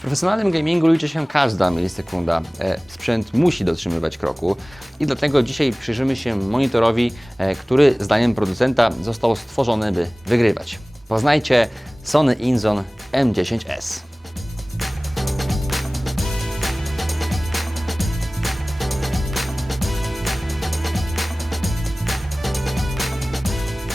W profesjonalnym gamingu liczy się każda milisekunda. E, Sprzęt musi dotrzymywać kroku i dlatego dzisiaj przyjrzymy się monitorowi, e, który zdaniem producenta został stworzony, by wygrywać. Poznajcie Sony Inzon M10S.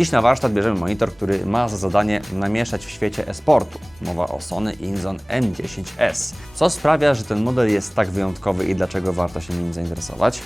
Dziś na warsztat bierzemy monitor, który ma za zadanie namieszać w świecie e-sportu. Mowa o Sony Inzon M10S. Co sprawia, że ten model jest tak wyjątkowy i dlaczego warto się nim zainteresować?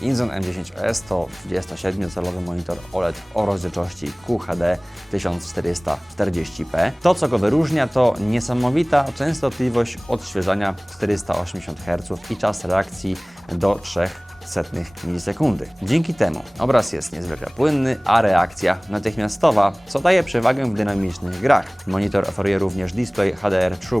Inzon M10S to 27-calowy monitor OLED o rozdzielczości QHD 1440p. To, co go wyróżnia, to niesamowita częstotliwość odświeżania 480 Hz i czas reakcji do 3 setnych milisekundy. Dzięki temu obraz jest niezwykle płynny, a reakcja natychmiastowa, co daje przewagę w dynamicznych grach. Monitor oferuje również display HDR True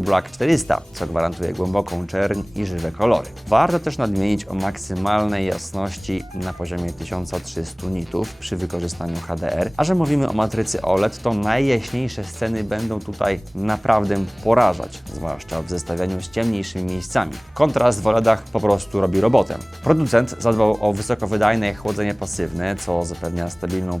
Black 400, co gwarantuje głęboką czerń i żywe kolory. Warto też nadmienić o maksymalnej jasności na poziomie 1300 nitów przy wykorzystaniu HDR, a że mówimy o matrycy OLED, to najjaśniejsze sceny będą tutaj naprawdę porażać, zwłaszcza w zestawianiu z ciemniejszymi miejscami. Kontrast w OLEDach po prostu robi robotę. Producent zadbał o wysokowydajne chłodzenie pasywne, co zapewnia stabilną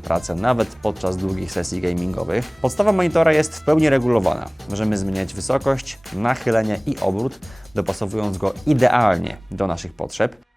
pracę nawet podczas długich sesji gamingowych. Podstawa monitora jest w pełni regulowana. Możemy zmieniać wysokość, nachylenie i obrót, dopasowując go idealnie do naszych potrzeb.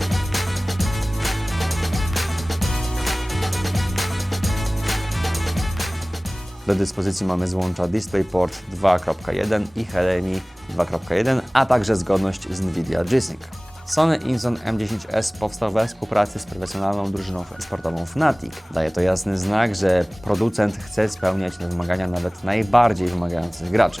Do dyspozycji mamy złącza DisplayPort 2.1 i HDMI 2.1, a także zgodność z NVIDIA G-Sync. Sony Inzon M10S powstał we współpracy z profesjonalną drużyną sportową Fnatic. Daje to jasny znak, że producent chce spełniać wymagania nawet najbardziej wymagających graczy.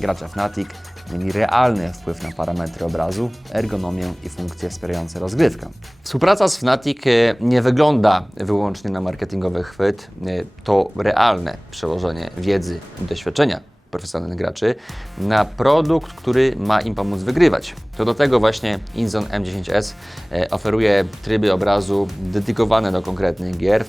Gracze Fnatic mieli realny wpływ na parametry obrazu, ergonomię i funkcje wspierające rozgrywkę. Współpraca z Fnatic e, nie wygląda wyłącznie na marketingowy chwyt, e, to realne przełożenie wiedzy i doświadczenia profesjonalnych graczy na produkt, który ma im pomóc wygrywać. To do tego właśnie Inzon M10S e, oferuje tryby obrazu dedykowane do konkretnych gier, w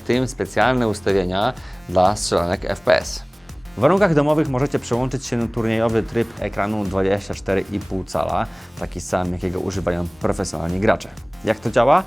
tym specjalne ustawienia dla strzelanek FPS. W warunkach domowych możecie przełączyć się na turniejowy tryb ekranu 24,5 cala, taki sam jakiego używają profesjonalni gracze. Jak to działa?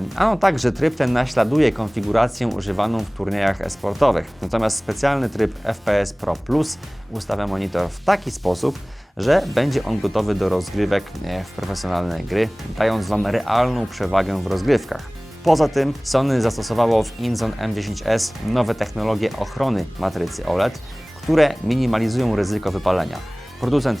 Ano tak, że tryb ten naśladuje konfigurację używaną w turniejach e-sportowych. Natomiast specjalny tryb FPS Pro Plus ustawia monitor w taki sposób, że będzie on gotowy do rozgrywek w profesjonalne gry, dając Wam realną przewagę w rozgrywkach. Poza tym Sony zastosowało w Inzon M10S nowe technologie ochrony matrycy OLED, które minimalizują ryzyko wypalenia. Producent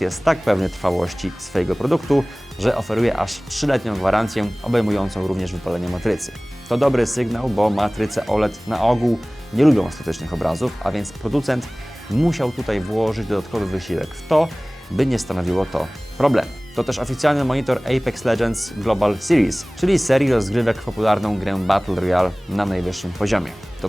jest tak pewny trwałości swojego produktu, że oferuje aż 3-letnią gwarancję obejmującą również wypalenie matrycy. To dobry sygnał, bo matryce OLED na ogół nie lubią statycznych obrazów, a więc producent musiał tutaj włożyć dodatkowy wysiłek w to, by nie stanowiło to problemu. To też oficjalny monitor Apex Legends Global Series, czyli serii rozgrywek w popularną grę Battle Royale na najwyższym poziomie. To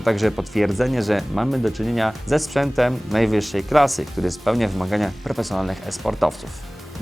także potwierdzenie, że mamy do czynienia ze sprzętem najwyższej klasy, który spełnia wymagania profesjonalnych e-sportowców.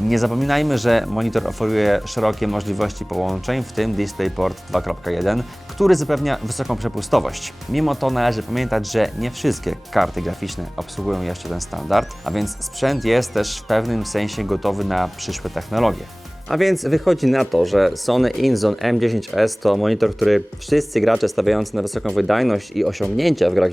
Nie zapominajmy, że monitor oferuje szerokie możliwości połączeń, w tym DisplayPort 2.1, który zapewnia wysoką przepustowość. Mimo to należy pamiętać, że nie wszystkie karty graficzne obsługują jeszcze ten standard, a więc sprzęt jest też w pewnym sensie gotowy na przyszłe technologie. A więc wychodzi na to, że Sony Inzon M10S to monitor, który wszyscy gracze stawiający na wysoką wydajność i osiągnięcia w grach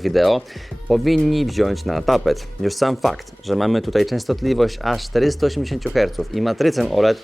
wideo powinni wziąć na tapet. Już sam fakt, że mamy tutaj częstotliwość aż 480 Hz i matrycę OLED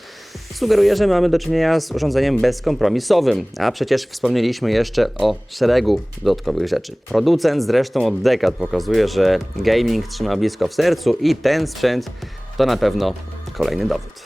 sugeruje, że mamy do czynienia z urządzeniem bezkompromisowym, a przecież wspomnieliśmy jeszcze o szeregu dodatkowych rzeczy. Producent zresztą od dekad pokazuje, że gaming trzyma blisko w sercu i ten sprzęt to na pewno kolejny dowód.